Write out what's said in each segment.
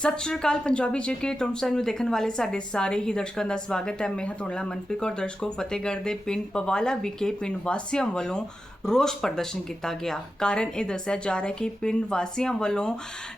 ਸਤਿ ਸ਼੍ਰੀ ਅਕਾਲ ਪੰਜਾਬੀ ਜੇਕੇ ਟੌਂਸਨ ਨੂੰ ਦੇਖਣ ਵਾਲੇ ਸਾਡੇ ਸਾਰੇ ਹੀ ਦਰਸ਼ਕਾਂ ਦਾ ਸਵਾਗਤ ਹੈ। ਮੈਂ ਹਾਂ ਤੁਹਾਡਾ ਮਨਪ੍ਰੀਤ ਕੌਰ, ਦਰਸ਼ਕੋ, ਫਤਿਹਗੜ੍ਹ ਦੇ ਪਿੰਡ ਪਵਾਲਾ ਵਿਖੇ ਪਿੰਡ ਵਾਸੀਆਂ ਵੱਲੋਂ ਰੋਸ ਪ੍ਰਦਰਸ਼ਨ ਕੀਤਾ ਗਿਆ। ਕਾਰਨ ਇਹ ਦੱਸਿਆ ਜਾ ਰਿਹਾ ਕਿ ਪਿੰਡ ਵਾਸੀਆਂ ਵੱਲੋਂ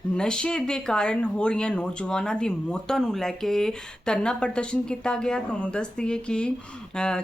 ਨਸ਼ੇ ਦੇ ਕਾਰਨ ਹੋ ਰਹੀਆਂ ਨੌਜਵਾਨਾਂ ਦੀ ਮੌਤਾਂ ਨੂੰ ਲੈ ਕੇ ਧਰਨਾ ਪ੍ਰਦਰਸ਼ਨ ਕੀਤਾ ਗਿਆ। ਤੁਹਾਨੂੰ ਦੱਸ ਦਈਏ ਕਿ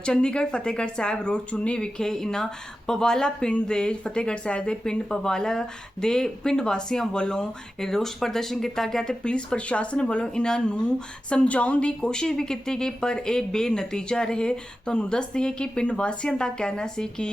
ਚੰਡੀਗੜ੍ਹ ਫਤਿਹਗੜ੍ਹ ਸਾਹਿਬ ਰੋਡ ਚੁੰਨੀ ਵਿਖੇ ਇਨ੍ਹਾਂ ਪਵਾਲਾ ਪਿੰਡ ਦੇ, ਫਤਿਹਗੜ੍ਹ ਸਾਹਿਬ ਦੇ ਪਿੰਡ ਪਵਾਲਾ ਦੇ ਪਿੰਡ ਵਾਸੀਆਂ ਵੱਲੋਂ ਇਹ ਰੋਸ ਪ੍ਰਦਰਸ਼ਨ ਕੀਤਾ ਗਿਆ ਤੇ ਪੁਲਿਸ ਪ੍ਰਸ਼ਾਸਨ ਵੱਲੋਂ ਇਹਨਾਂ ਨੂੰ ਸਮਝਾਉਣ ਦੀ ਕੋਸ਼ਿਸ਼ ਵੀ ਕੀਤੀ ਗਈ, ਪਰ ਇਹ ਬੇਨਤੀਜਾ ਰਹੇ। ਤੁਹਾਨੂੰ ਦੱਸ ਦਈਏ ਕਿ ਪਿੰਡ ਵਾਸੀਆਂ ਦਾ ਕਹਿਣਾ ਸੀ ਕਿ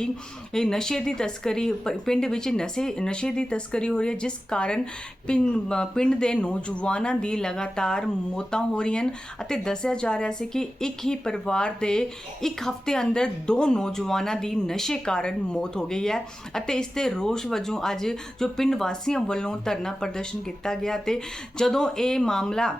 ਇਹ ਨਸ਼ੇ ਦੀ ਤਸਕਰੀ, ਪ- ਪਿੰਡ ਵਿੱਚ ਨਸ਼ੇ ਨਸ਼ੇ ਦੀ ਤਸਕਰੀ ਹੋ ਰਹੀ ਹੈ, ਜਿਸ ਕਾਰਨ ਪਿੰਡ ਪਿੰਡ ਦੇ ਨੌਜਵਾਨਾਂ ਦੀ ਲਗਾਤਾਰ ਮੌਤਾਂ ਹੋ ਰਹੀਆਂ ਹਨ ਅਤੇ ਦੱਸਿਆ ਜਾ ਰਿਹਾ ਸੀ ਕਿ ਇੱਕ ਹੀ ਪਰਿਵਾਰ ਦੇ ਇੱਕ ਹਫ਼ਤੇ ਅੰਦਰ ਦੋ ਨੌਜਵਾਨਾਂ ਦੀ ਨਸ਼ੇ ਕਾਰਨ ਮੌਤ ਹੋ ਗਈ ਹੈ ਅਤੇ ਇਸ ਦੇ ਰੋਸ਼ ਵਜੋਂ ਅੱਜ ਜੋ ਪਿੰਡ ਵਾਸੀਆਂ ਵੱਲੋਂ ਧਰਨਾ ਪ੍ਰਦਰਸ਼ਨ ਕੀਤਾ ਗਿਆ ਤੇ ਜਦੋਂ ਇਹ ਮਾਮਲਾ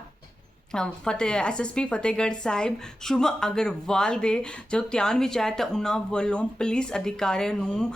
ਫਤਿਹ ਐਸਐਸਪੀ ਫਤਿਹਗੜ੍ਹ ਸਾਹਿਬ, ਸ਼ੁਭ ਅਗਰਵਾਲ ਦੇ ਜੋ ਧਿਆਨ ਵਿੱਚ ਆਇਆ ਤਾਂ ਉਹਨਾਂ ਵੱਲੋਂ ਪੁਲਿਸ ਅਧਿਕਾਰੀਆਂ ਨੂੰ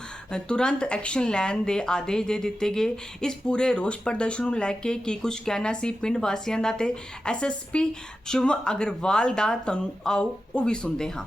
ਤੁਰੰਤ ਐਕਸ਼ਨ ਲੈਣ ਦੇ ਆਦੇਸ਼ ਦੇ ਦਿੱਤੇ ਗਏ। ਇਸ ਪੂਰੇ ਰੋਸ ਪ੍ਰਦਰਸ਼ਨ ਨੂੰ ਲੈ ਕੇ ਕੀ ਕੁਝ ਕਹਿਣਾ ਸੀ ਪਿੰਡ ਵਾਸੀਆਂ ਦਾ ਤੇ ਐਸਐਸਪੀ ਸ਼ੁਭ ਅਗਰਵਾਲ ਦਾ, ਤੁਹਾਨੂੰ ਆਓ ਉਹ ਵੀ ਸੁਣਦੇ ਹਾਂ।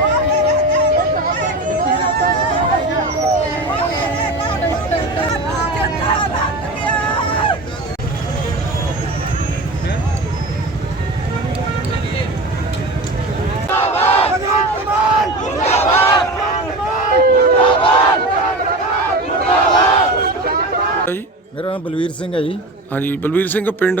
ਮੇਰਾ ਨਾਮ ਬਲਵੀਰ ਸਿੰਘ ਹੈ ਜੀ। ਹਾਂਜੀ ਬਲਵੀਰ ਸਿੰਘ ਪਿੰਡ?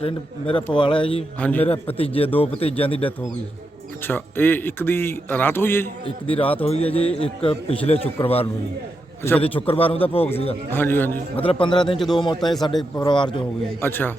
ਪਿੰਡ ਮੇਰਾ ਪਵਾਲਾ ਹੈ ਜੀ। ਮੇਰਾ ਭਤੀਜੇ ਦੋ ਭਤੀਜਿਆਂ ਦੀ ਡੈਥ ਹੋ ਗਈ ਅੱਛਾ ਇਹ ਇੱਕ ਦੀ ਰਾਤ ਹੋਈ ਹੈ ਜੀ? ਇੱਕ ਦੀ ਰਾਤ ਹੋਈ ਹੈ ਜੀ ਇੱਕ ਪਿਛਲੇ ਸ਼ੁੱਕਰਵਾਰ ਨੂੰ ਜੀ। ਪਿਛਲੇ ਸ਼ੁੱਕਰਵਾਰ ਨੂੰ ਦਾ ਭੋਗ ਸੀਗਾ। ਹਾਂਜੀ ਹਾਂਜੀ। ਮਤਲਬ 15 ਦਿਨ ਚ ਦੋ ਮੌਤਾਂ ਇਹ ਸਾਡੇ ਪਰਿਵਾਰ ਚ ਹੋ ਗਈਆਂ। ਅੱਛਾ।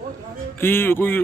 ਕੀ ਕੋਈ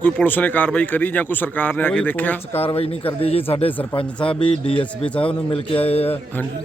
ਕੋਈ ਪੁਲਿਸ ਨੇ ਕਾਰਵਾਈ ਕਰੀ ਜਾਂ ਕੋਈ ਸਰਕਾਰ ਨੇ ਆ ਕੇ ਕੋਈ ਦੇਖਿਆ? ਪੁਲਿਸ ਕਾਰਵਾਈ ਨਹੀਂ ਕਰਦੀ ਜੀ। ਸਾਡੇ ਸਰਪੰਚ ਸਾਹਿਬ ਵੀ ਡੀਐਸਪੀ ਸਾਹਿਬ ਨੂੰ ਮਿਲ ਕੇ ਆਏ ਆ।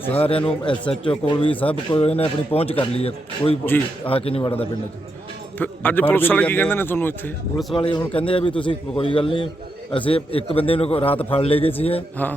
ਸਾਰਿਆਂ ਨੂੰ ਐਸਐਚਓ ਕੋਲ ਵੀ ਸਭ ਕੋਲ ਇਹਨੇ ਆਪਣੀ ਪਹੁੰਚ ਕਰ ਲਈ ਹੈ ਕੋਈ ਜੀ। ਆ ਕੇ ਨਹੀਂ ਵੜਦਾ ਪਿੰਡ ਚ। ਫਿਰ ਅੱਜ ਪੁਲਿਸ ਵਾਲੇ ਕੀ ਕਹਿੰਦੇ ਨੇ ਤੁਹਾਨੂੰ ਇੱਥੇ? ਪੁਲਿਸ ਵਾਲੇ ਹੁਣ ਕਹਿੰਦੇ ਆ ਵੀ ਤੁਸੀਂ ਕੋਈ ਗੱਲ ਨਹੀਂ ਅਸੀਂ ਇੱਕ ਬੰਦੇ ਨੂੰ ਰਾਤ ਫੜ ਲਏ ਗਏ ਸੀ।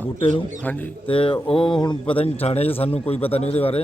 ਬੂਟੇ ਨੂੰ। ਹਾਂਜੀ। ਤੇ ਉਹ ਹੁਣ ਪਤਾ ਨਹੀਂ ਥਾਣੇ 'ਚ ਸਾਨੂੰ ਕੋਈ ਪਤਾ ਨਹੀਂ ਉਹਦੇ ਬਾਰੇ।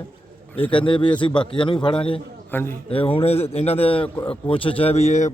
ਇਹ ਕਹਿੰਦੇ ਵੀ ਅਸੀਂ ਬਾਕੀਆਂ ਨੂੰ ਵੀ ਫੜਾਂਗੇ। ਹਾਂਜੀ। ਤੇ ਹੁਣ ਇਹ- ਇਹਨਾਂ ਦੇ ਕੋ- ਕੋਸ਼ਿਸ਼ ਹੈ ਵੀ ਇਹ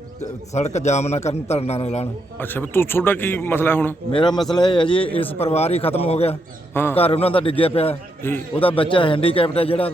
ਸੜਕ ਜਾਮ ਨਾ ਕਰਨ ਧਰਨਾ ਨਾ ਲਾਣ। ਅੱਛਾ ਤੂੰ ਤੁਹਾਡਾ ਕੀ ਮਸਲਾ ਹੁਣ? ਮੇਰਾ ਮਸਲਾ ਇਹ ਹੈ ਜੀ ਇਸ ਪਰਿਵਾਰ ਹੀ ਖਤਮ ਹੋ ਗਿਆ। ਹਾਂ। ਘਰ ਉਹਨਾਂ ਦਾ ਡਿੱਗਿਆ ਪਿਆ। ਜੀ। ਉਹਦਾ ਬੱਚਾ ਹੈਂਡੀਕੈਪਟ ਹੈ ਜਿਹੜਾ।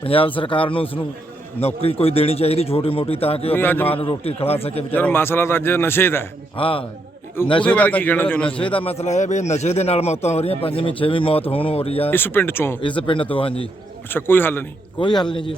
ਪੰਜਾਬ ਸਰਕਾਰ ਨੂੰ ਉਸ ਨੂੰ ਨੌਕਰੀ ਕੋਈ ਦੇਣੀ ਚਾਹੀਦੀ ਛੋਟੀ ਮੋਟੀ ਤਾਂ ਕਿ ਉਹ ਆਪਣੀ ਮਾਂ ਨੂੰ ਰੋਟੀ ਖਿਲਾ ਸਕੇ ਯਾਰ ਵਿਚਾਰਾ ਮਸਲਾ ਤਾਂ ਅੱਜ ਨਸ਼ੇ ਦਾ ਹੈ। ਹਾਂ। ਉਹਦੇ ਬਾਰੇ ਤਾਂ ਕੀ ਕਹਿਣਾ ਚਾਹੁੰਦੇ ਨਸ਼ੇ ਦਾ ਮਸਲਾ ਇਹ ਹੈ ਵੀ ਨਸ਼ੇ ਦੇ ਨਾਲ ਮੌਤਾਂ ਹੋ ਰਹੀਆਂ ਪੰਜਵੀਂ ਛੇਵੀਂ ਮੌਤ ਹੋਣ ਹੋ ਰਹੀ ਆ। ਇਸ ਪਿੰਡ ਚੋਂ? ਇਸ ਪਿੰਡ ਤੋਂ ਹਾਂਜੀ। ਅੱਛਾ ਕੋਈ ਹੱਲ ਨਹੀਂ? ਕੋਈ ਹੱਲ ਨਹੀਂ ਜੀ।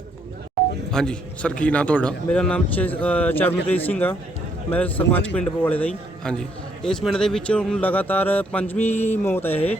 ਹਾਂਜੀ ਸਰ ਕੀ ਨਾਂ ਤੁਹਾਡਾ? ਮੇਰਾ ਨਾਮ ਚ- ਅ, ਚਰਨਪ੍ਰੀਤ ਸਿੰਘ ਆ। ਮੈਂ ਸਰਪੰਚ ਪਿੰਡ ਪਵਾਲੇ ਦਾ ਜੀ। ਹਾਂਜੀ। ਇਸ ਪਿੰਡ ਦੇ ਵਿੱਚ ਹੁਣ ਲਗਾਤਾਰ ਪੰਜਵੀਂ ਮੌਤ ਹੈ ਇਹ।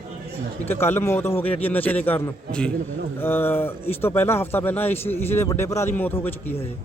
ਇੱਕ ਕੱਲ ਮੌਤ ਹੋ ਗਈ ਜਿਹੜੀ ਨਸ਼ੇ ਦੇ ਕਾਰਨ। ਜੀ। ਅ, ਇਸ ਤੋਂ ਪਹਿਲਾਂ ਹਫਤਾ ਪਹਿਲਾਂ ਇਸ ਇਸ ਦੇ ਵੱਡੇ ਭਰਾ ਦੀ ਮੌਤ ਹੋ ਕੇ ਚੁੱਕੀ ਹੈ ਜੀ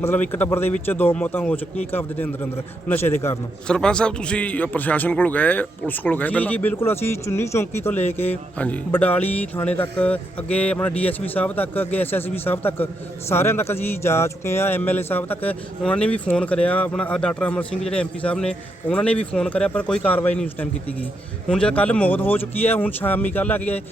ਮਤਲਬ ਇੱਕ ਟੱਬਰ ਦੇ ਵਿੱਚ ਦੋ ਮੌਤਾਂ ਹੋ ਚੁੱਕੀਆਂ ਇੱਕ ਹਫ਼ਤੇ ਦੇ ਅੰਦਰ ਅੰਦਰ ਨਸ਼ੇ ਦੇ ਕਾਰਨ। ਸਰਪੰਚ ਸਾਹਿਬ ਤੁਸੀਂ ਪ੍ਰਸ਼ਾਸਨ ਕੋਲ ਗਏ ਪੁਲਿਸ ਕੋਲ ਗਏ ਜੀ ਪਹਿਲਾਂ? ਜੀ ਬਿਲਕੁਲ ਅਸੀਂ ਚੁੰਨੀ ਚੌਂਕੀ ਤੋਂ ਲੈ ਕੇ ਹਾਂਜੀ। ਬਡਾਲੀ ਥਾਣੇ ਤੱਕ ਅੱਗੇ ਆਪਣਾ ਡੀਐਸਪੀ ਸਾਹਿਬ ਤੱਕ ਅੱਗੇ ਐਸਐਸਪੀ ਸਾਹਿਬ ਤੱਕ ਸਾਰਿਆਂ ਤੱਕ ਅਸੀਂ ਜਾ ਚੁੱਕੇ ਆ ਐਮਐਲਏ ਸਾਹਿਬ ਤੱਕ। ਉਹਨਾਂ ਨੇ ਵੀ ਫੋਨ ਕਰਿਆ ਆਪਣਾ ਡਾਕਟਰ ਅਮਰ ਸਿੰਘ ਜਿਹੜੇ ਐਮਪੀ ਸਾਹਿਬ ਨੇ ਉਹਨਾਂ ਨੇ ਵੀ ਫੋਨ ਕਰਿਆ ਪਰ ਕੋਈ ਕਾਰਵਾਈ ਨਹੀਂ ਉਸ ਟਾਈਮ ਕੀਤੀ ਗਈ। ਹੁਣ ਜਦ ਕੱਲ ਮੌਤ ਹੋ ਚੁੱਕੀ ਹੈ ਹੁਣ ਸ਼ਾਮੀ ਕੱਲ ਆ ਕੇ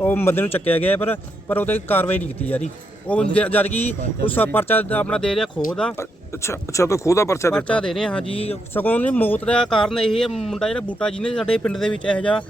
ਉਹ ਬੰਦੇ ਨੂੰ ਚੱਕਿਆ ਗਿਆ ਪਰ ਪਰ ਉਹਤੇ ਕਾਰਵਾਈ ਨਹੀਂ ਕੀਤੀ ਜਾ ਰਹੀ। ਉਹ ਜ- ਜਦ ਕਿ ਉਸ ਪਰਚਾ ਆਪਣਾ ਦੇ ਰਿਹਾ ਖੋਹ ਦਾ। ਅੱਛਾ ਅੱਛਾ ਤਾਂ ਖੋਦਾ ਪਰਚਾ ਦਿੱਤਾ ਪਰਚਾ ਦੇ ਰਹੇ ਹਾਂ ਜੀ ਸਗੋਂ ਉਹਨੇ ਮੌਤ ਦਾ ਕਾਰਨ ਇਹ ਹੈ ਮੁੰਡਾ ਜਿਹੜਾ ਬੂਟਾ ਜਿਹਨੇ ਸਾਡੇ ਪਿੰਡ ਦੇ ਵਿੱਚ ਇਹੋ ਜਿਹਾ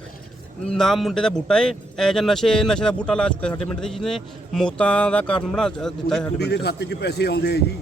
ਨਾਮ ਮੁੰਡੇ ਦਾ ਬੂਟਾ ਏ ਇਹੋ ਜਿਹਾ ਨਸ਼ੇ ਨਸ਼ੇ ਦਾ ਬੂਟਾ ਲਾ ਚੁੱਕਾ ਸਾਡੇ ਪਿੰਡ ਦੇ ਜਿਹਨੇ ਮੌਤਾਂ ਦਾ ਕਾਰਨ ਬਣਾ ਦਿੱਤਾ ਹੈ ਸਾਡੇ ਕੁੜੀ ਦੇ ਪਿੰਡ 'ਚ। ਖਾਤੇ 'ਚ ਪੈਸੇ ਆਉਂਦੇ ਆ ਜੀ।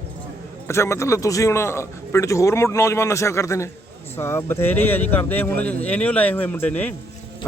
ਅੱਛਾ ਮਤਲਬ ਤੁਸੀਂ ਹੁਣ ਅ, ਪਿੰਡ 'ਚ ਹੋਰ ਮੁੰਡੇ ਨੌਜਵਾਨ ਨਸ਼ਾ ਕਰਦੇ ਨੇ? ਸਾ ਬਥੇਰੇ ਆ ਜੀ ਕਰਦੇ ਹੁਣ ਇਹਨੇ ਉਹ ਲਾਏ ਹੋਏ ਮੁੰਡੇ ਨੇ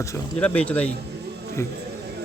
ਅੱਛਾ। ਜਿਹੜਾ ਵੇਚਦਾ ਜੀ। ਠੀਕ।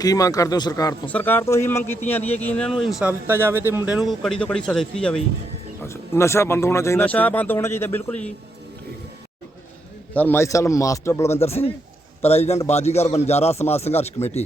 ਕੀ ਮੰਗ ਕਰਦੇ ਹੋ ਸਰਕਾਰ ਤੋਂ? ਸਰਕਾਰ ਤੋਂ ਇਹੀ ਮੰਗ ਕੀਤੀ ਜਾਂਦੀ ਹੈ ਕਿ ਇਹਨਾਂ ਨੂੰ ਇਨਸਾਫ ਦਿੱਤਾ ਜਾਵੇ ਤੇ ਮੁੰਡੇ ਨੂੰ ਕੜੀ ਤੋਂ ਕੜੀ ਸਜ਼ਾ ਦਿੱਤੀ ਜਾਵੇ ਜੀ। ਅੱਛਾ ਨਸ਼ਾ ਬੰਦ ਹੋਣਾ ਚਾਹੀਦਾ ਨਸ਼ਾ ਬੰਦ ਹੋਣਾ ਚਾਹੀਦਾ ਬਿਲਕੁਲ ਜੀ। Sir myself master Balwinder Singh president Bazigar Banjara ਸਮਾਜ ਸੰਘਰਸ਼ ਕਮੇਟੀ।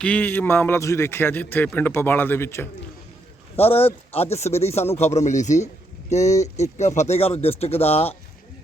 ਕੀ ਮਾਮਲਾ ਤੁਸੀਂ ਦੇਖਿਆ ਜੀ ਇੱਥੇ ਪਿੰਡ ਪਵਾਲਾ ਦੇ ਵਿੱਚ? ਸਰ ਅੱਜ ਸਵੇਰੇ ਹੀ ਸਾਨੂੰ ਖਬਰ ਮਿਲੀ ਸੀ ਕਿ ਇੱਕ ਫਤਿਹਗੜ੍ਹ ਡਿਸਟ੍ਰਿਕਟ ਦਾ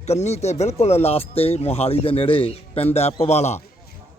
ਕੰਨੀ ਤੇ ਬਿਲਕੁਲ ਲਾਸਟ ਤੇ ਮੋਹਾਲੀ ਦੇ ਨੇੜੇ ਪਿੰਡ ਹੈ ਪਵਾਲਾ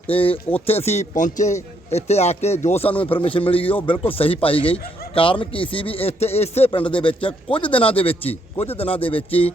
ਤੇ ਉੱਥੇ ਅਸੀਂ ਪਹੁੰਚੇ ਇੱਥੇ ਆ ਕੇ ਜੋ ਸਾਨੂੰ ਇਨਫੋਰਮੇਸ਼ਨ ਮਿਲੀ ਉਹ ਬਿਲਕੁਲ ਸਹੀ ਪਾਈ ਗਈ। ਕਾਰਨ ਕੀ ਸੀ ਵੀ ਇੱਥੇ ਇਸੇ ਪਿੰਡ ਦੇ ਵਿੱਚ ਕੁਝ ਦਿਨਾਂ ਦੇ ਵਿੱਚ ਹੀ ਕੁਝ ਦਿਨਾਂ ਦੇ ਵਿੱਚ ਹੀ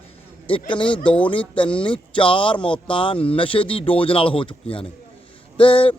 ਇੱਕ ਨਹੀਂ ਦੋ ਨਹੀਂ ਤਿੰਨ ਨਹੀਂ ਚਾਰ ਮੌਤਾਂ ਨਸ਼ੇ ਦੀ ਡੋਜ਼ ਨਾਲ ਹੋ ਚੁੱਕੀਆਂ ਨੇ। ਤੇ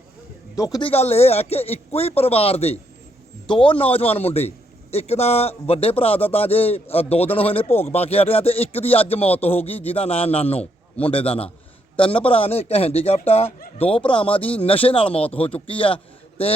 ਦੁੱਖ ਦੀ ਗੱਲ ਇਹ ਹੈ ਕਿ ਇੱਕੋ ਹੀ ਪਰਿਵਾਰ ਦੇ ਦੋ ਨੌਜਵਾਨ ਮੁੰਡੇ ਇੱਕ ਤਾਂ ਵੱਡੇ ਭਰਾ ਦਾ ਤਾਂ ਜੇ ਅ, ਦੋ ਦਿਨ ਹੋਏ ਨੇ ਭੋਗ ਪਾ ਕੇ ਹਟਿਆ ਤੇ ਇੱਕ ਦੀ ਅੱਜ ਮੌਤ ਹੋ ਗਈ ਜਿਹਦਾ ਨਾਂ ਨਾਨੋ ਮੁੰਡੇ ਦਾ ਨਾਂ। ਤਿੰਨ ਭਰਾ ਨੇ ਇੱਕ ਹੈਂਡੀਕੈਪਟ ਆ ਦੋ ਭਰਾਵਾਂ ਦੀ ਨਸ਼ੇ ਨਾਲ ਮੌਤ ਹੋ ਚੁੱਕੀ ਆ। ਤੇ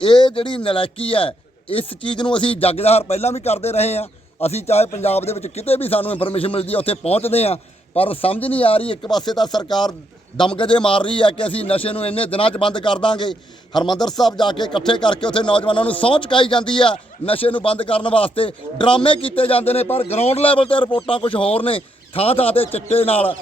ਇਹ ਜਿਹੜੀ ਨਲਾਇਕੀ ਹੈ, ਇਸ ਚੀਜ਼ ਨੂੰ ਅਸੀਂ ਜੱਗ ਜ਼ਾਹਰ ਪਹਿਲਾਂ ਵੀ ਕਰਦੇ ਰਹੇ ਆ ਅਸੀਂ ਚਾਹੇ ਪੰਜਾਬ ਦੇ ਵਿੱਚ ਕਿਤੇ ਵੀ ਸਾਨੂੰ ਇਨਫੋਰਮੇਸ਼ਨ ਮਿਲਦੀ ਹੈ, ਉੱਥੇ ਪਹੁੰਚਦੇ ਆ ਪਰ ਸਮਝ ਨਹੀਂ ਆ ਰਹੀ, ਇੱਕ ਪਾਸੇ ਤਾਂ ਸਰਕਾਰ ਦਮਗਜੇ ਮਾਰ ਰਹੀ ਹੈ ਕਿ ਅਸੀਂ ਨਸ਼ੇ ਨੂੰ ਇੰਨੇ ਦਿਨਾਂ 'ਚ ਬੰਦ ਕਰ ਦਾਂਗੇ। ਹਰਮੰਦਰ ਸਾਹਿਬ ਜਾ ਕੇ ਇਕੱਠੇ ਕਰਕੇ ਉੱਥੇ ਨੌਜਵਾਨਾਂ ਨੂੰ ਸਹੁੰ ਚੁਕਾਈ ਜਾਂਦੀ ਹੈ ਨਸ਼ੇ ਨੂੰ ਬੰਦ ਕਰਨ ਵਾਸਤੇ। ਡਰਾਮੇ ਕੀਤੇ ਜਾਂਦੇ ਨੇ, ਪਰ ਗਰਾਊਂਡ ਲੈਵਲ ਤੇ ਰਿਪੋਰਟਾਂ ਕੁਝ ਹੋਰ ਨੇ। ਥਾਂ ਥਾਂ ਤੇ ਚਿੱਟੇ ਨਾਲ,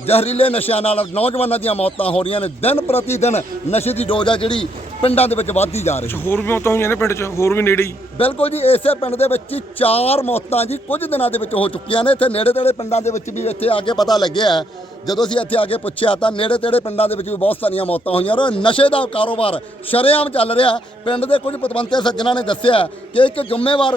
ਜ਼ਹਿਰੀਲੇ ਨਸ਼ਿਆਂ ਨਾਲ ਨੌਜਵਾਨਾਂ ਦੀਆਂ ਮੌਤਾਂ ਹੋ ਰਹੀਆਂ ਨੇ। ਦਿਨ ਪ੍ਰਤੀ ਦਿਨ ਨਸ਼ੇ ਦੀ ਡੋਜ਼ ਆ ਜਿਹੜੀ ਪਿੰਡਾਂ ਦੇ ਵਿੱਚ ਵੱਧਦੀ ਜਾ ਰਹੀ ਹੈ। ਹੋਰ ਵੀ ਮੌਤਾਂ ਹੋਈਆਂ ਨੇ ਪਿੰਡ 'ਚ ਹੋਰ ਵੀ ਨੇੜੇ ਹੀ? ਬਿਲਕੁਲ ਜੀ ਇਸੇ ਪਿੰਡ ਦੇ ਵਿੱਚ ਹੀ ਚਾਰ ਮੌਤਾਂ ਜੀ ਕੁਝ ਦਿਨਾਂ ਦੇ ਵਿੱਚ ਹੋ ਚੁੱਕੀਆਂ ਨੇ। ਇੱਥੇ ਨੇੜੇ ਤੇੜੇ ਪਿੰਡਾਂ ਦੇ ਵਿੱਚ ਵੀ ਇੱਥੇ ਆ ਕੇ ਪਤਾ ਲੱਗਿਆ। ਜਦੋਂ ਅਸੀਂ ਇੱਥੇ ਆ ਕੇ ਪੁੱਛਿਆ ਤਾਂ ਨੇੜੇ ਤੇੜੇ ਪਿੰਡਾਂ ਦੇ ਵਿੱਚ ਵੀ ਬਹੁਤ ਸਾਰੀਆਂ ਮੌਤਾਂ ਹੋਈਆਂ ਔਰ ਨਸ਼ੇ ਦਾ ਕਾਰੋਬਾਰ ਸ਼ਰੇਆਮ ਚੱਲ ਰਿਹਾ। ਪਿੰਡ ਦੇ ਕੁਝ ਪਤਵੰਤੇ ਸੱਜਣਾ ਨੇ ਦੱਸਿਆ ਕਿ ਇੱਕ ਜ਼ਿੰਮੇਵਾਰ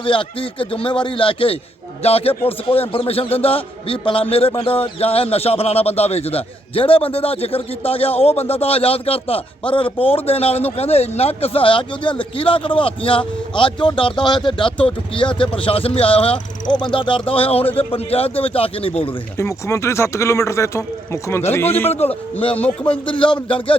ਵਿਅਕਤੀ ਇੱਕ ਜ਼ਿੰਮੇਵਾਰੀ ਲੈ ਕੇ ਜਾ ਕੇ ਪੁਲਿਸ ਕੋਲ ਇਨਫੋਰਮੇਸ਼ਨ ਦਿੰਦਾ ਵੀ ਫਲਾ ਮੇਰੇ ਪਿੰਡ ਜਾਂ ਇਹ ਨਸ਼ਾ ਫਲਾਣਾ ਬੰਦਾ ਵੇਚਦਾ ਜਿਹੜੇ ਬੰਦੇ ਦਾ ਜ਼ਿਕਰ ਕੀਤਾ ਗਿਆ ਉਹ ਬੰਦਾ ਤਾਂ ਆਜ਼ਾਦ ਕਰਤਾ ਪਰ ਰਿਪੋਰਟ ਦੇਣ ਵਾਲੇ ਨੂੰ ਕਹਿੰਦੇ ਇੰਨਾ ਘਸਾਇਆ ਕਿ ਉਹਦੀਆਂ ਲਕੀਰਾਂ ਕਢਵਾਤੀਆਂ। ਅੱਜ ਉਹ ਡਰਦਾ ਹੋਇਆ ਤੇ ਡੈਥ ਹੋ ਚੁੱਕੀ ਹੈ ਇੱਥੇ ਪ੍ਰਸ਼ਾਸਨ ਵੀ ਆਇਆ ਹੋਇਆ। ਉਹ ਬੰਦਾ ਡਰਦਾ ਹੋਇਆ ਹੁਣ ਇੱਥੇ ਪੰਚਾਇਤ ਦੇ ਵਿੱਚ ਆ ਕੇ ਨਹੀਂ ਬੋਲ ਰਿਹਾ। ਇਹ ਮੁੱਖ ਮੰਤਰੀ 7 ਕਿਲੋਮੀਟਰ ਤੇ ਇੱਥੋਂ ਮੁੱਖ ਮੰਤਰੀ ਬਿਲਕੁਲ ਜੀ ਬਿਲਕੁਲ। ਮ- ਮੁੱਖ ਮੰਤਰੀ ਸਾਹਿਬ ਜਾਣ ਕੇ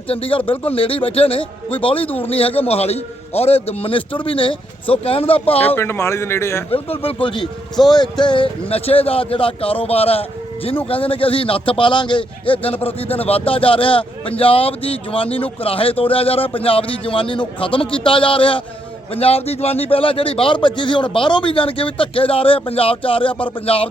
ਚੰਡੀਗੜ੍ਹ ਬਿਲਕੁਲ ਨੇੜੇ ਹੀ ਬੈਠੇ ਨੇ ਕੋਈ ਬਾਹਲੀ ਦੂਰ ਨਹੀਂ ਹੈਗੇ ਮੋਹਾਲੀ। ਔਰ ਇਹ ਮਿਨਿਸਟਰ ਵੀ ਨੇ ਸੋ ਕਹਿਣ ਦਾ ਇਹ ਭਾਵ ਪਿੰਡ ਮਾਲੀ ਦੇ ਨੇੜੇ ਹੈ। ਬਿਲਕੁਲ ਬਿਲਕੁਲ ਜੀ। ਸੋ ਇੱਥੇ ਨਸ਼ੇ ਦਾ ਜਿਹੜਾ ਕਾਰੋਬਾਰ ਹੈ ਜਿਹਨੂੰ ਕਹਿੰਦੇ ਨੇ ਕਿ ਅਸੀਂ ਨੱਥ ਪਾ ਲਾਂਗੇ ਇਹ ਦਿਨ ਪ੍ਰਤੀ ਦਿਨ ਵਧਦਾ ਜਾ ਰਿਹਾ। ਪੰਜਾਬ ਦੀ ਜਵਾਨੀ ਨੂੰ ਕਰਾਹੇ ਤੋੜਿਆ ਜਾ ਰਿਹਾ। ਪੰਜਾਬ ਦੀ ਜਵਾਨੀ ਨੂੰ ਖਤਮ ਕੀਤਾ ਜਾ ਰਿਹਾ। ਪੰਜਾਬ ਦੀ ਜਵਾਨੀ ਪਹਿਲਾਂ ਜਿਹੜੀ ਬਾਹਰ ਭੱਜੀ ਸੀ, ਹੁਣ ਬਾਹਰੋਂ ਵੀ ਜਾਣ ਕੇ ਵੀ ਧੱਕੇ ਜਾ ਰਹੇ ਆ। ਪੰਜਾਬ ਚ ਆ ਰਿਹਾ, ਪਰ ਪੰਜਾਬ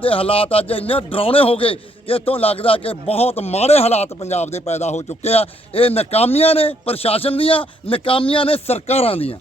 ਦੇ ਹਾਲਾਤ ਅੱਜ ਇੰਨੇ ਡਰਾਉਣੇ ਹੋ ਗਏ ਕਿ ਇੱਥੋਂ ਲੱਗਦਾ ਕਿ ਬਹੁਤ ਮਾੜੇ ਹਾਲਾਤ ਪੰਜਾਬ ਦੇ ਪੈਦਾ ਹੋ ਚੁੱਕੇ ਆ। ਇਹ ਨਾਕਾਮੀਆਂ ਨੇ ਪ੍ਰਸ਼ਾਸਨ ਦੀਆਂ, ਨਾਕਾਮੀਆਂ ਨੇ ਸਰਕਾਰਾਂ ਦੀਆਂ।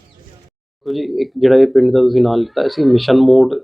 ਜੀ, ਇੱਕ ਜਿਹੜਾ ਇਹ ਪਿੰਡ ਦਾ ਤੁਸੀਂ ਨਾਮ ਲਿੱਤਾ, ਅਸੀਂ ਮਿਸ਼ਨ ਮੋਡ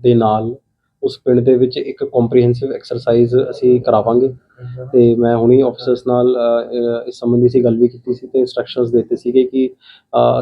ਦੇ ਨਾਲ ਉਸ ਪਿੰਡ ਦੇ ਵਿੱਚ ਇੱਕ ਕੰਪਰੀਹੈਂਸਿਵ ਐਕਸਰਸਾਈਜ਼ ਅਸੀਂ ਕਰਾਵਾਂਗੇ। ਤੇ ਮੈਂ ਹੁਣੀ ਆਫੀਸਰਸ ਨਾਲ ਇਸ ਸੰਬੰਧੀ ਅਸੀਂ ਗੱਲ ਵੀ ਕੀਤੀ ਸੀ ਤੇ ਇਨਸਟਰਕਸ਼ਨਸ ਦਿੱਤੇ ਸੀਗੇ ਕਿ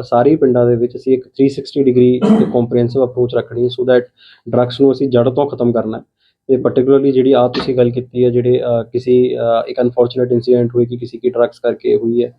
ਸਾਰੇ ਪਿੰਡਾਂ ਦੇ ਵਿੱਚ ਅਸੀਂ ਇੱਕ 360 ਡਿਗਰੀ ਕੰਪਰੀਹੈਂਸਿਵ ਅਪਰੋਚ ਰੱਖਣੀ ਹੈ ਸੋ ਦੈਟ ਡਰੱਗਸ ਨੂੰ ਅਸੀਂ ਜੜ ਤੋਂ ਖਤਮ ਕਰਨਾ ਤੇ ਪਾਰਟਿਕੂਲਰਲੀ ਜਿਹੜੀ ਆ ਤੁਸੀਂ ਗੱਲ ਕੀਤੀ ਹੈ ਜਿਹੜੇ ਕਿਸੇ ਇੱਕ ਅਨਫੋਰਚੂਨੇਟ ਇਨਸੀਡੈਂਟ ਹੋਈ ਕਿ ਕਿਸੇ ਕੀ ਡਰੱਗਸ ਕਰਕੇ ਹੋਈ ਹੈ,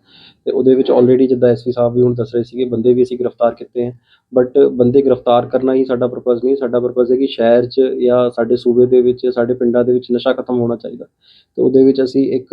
ਤੇ ਉਹਦੇ ਵਿੱਚ ਆਲਰੇਡੀ ਜਿੱਦਾਂ ਐਸਪੀ ਸਾਹਿਬ ਵੀ ਹੁਣ ਦੱਸ ਰਹੇ ਸੀਗੇ, ਬੰਦੇ ਵੀ ਅਸੀਂ ਗ੍ਰਿਫਤਾਰ ਕੀਤੇ ਹੈ ਬਟ ਬੰਦੇ ਗ੍ਰਿਫਤਾਰ ਕਰਨਾ ਹੀ ਸਾਡਾ ਪਰਪਸ ਨਹੀਂ, ਸਾਡਾ ਪਰਪਸ ਹੈ ਕਿ ਸ਼ਹਿਰ 'ਚ ਜਾਂ ਸਾਡੇ ਸੂਬੇ ਦੇ ਵਿੱਚ, ਸਾਡੇ ਪਿੰਡਾਂ ਦੇ ਵਿੱਚ ਨਸ਼ਾ ਖਤਮ ਹੋਣਾ ਚਾਹੀਦਾ। ਤੇ ਉਹਦੇ ਵਿੱਚ ਅਸੀਂ ਇੱਕ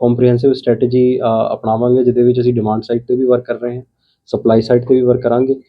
ਕੰਪਰੀਹੈਂਸਿਵ ਸਟ੍ਰੈਟਜੀ ਅਪਣਾਵਾਂਗੇ, ਜਿਹਦੇ ਵਿੱਚ ਅਸੀਂ ਡਿਮਾਂਡ ਸਾਈਡ ਤੇ ਵੀ ਵਰਕ ਕਰ ਰਹੇ ਹਾਂ ਸਪਲਾਈ ਸਾਈਡ ਤੇ ਵੀ ਵਰਕ ਕਰਾਂਗੇ,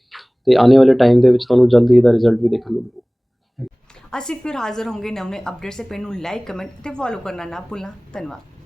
ਤੇ ਆਉਣੇ ਵਾਲੇ ਟਾਈਮ ਦੇ ਵਿੱਚ ਤੁਹਾਨੂੰ ਜਲਦੀ ਇਹਦਾ ਰਿਜ਼ਲਟ ਵੀ ਦੇਖਣ ਨੂੰ ਮਿਲੇਗਾ। ਅਸੀਂ ਫਿਰ ਹਾਜ਼ਰ ਹੋਵਾਂਗੇ ਨਵੇਂ ਅਪਡੇਟ। ਸੇ ਪੈਨ ਨੂੰ ਲਾਈਕ ਕਮੈਂਟ ਅਤੇ ਫੋਲੋ ਕਰਨਾ ਨਾ ਭੁੱਲਣਾ। ਧੰਨਵਾਦ।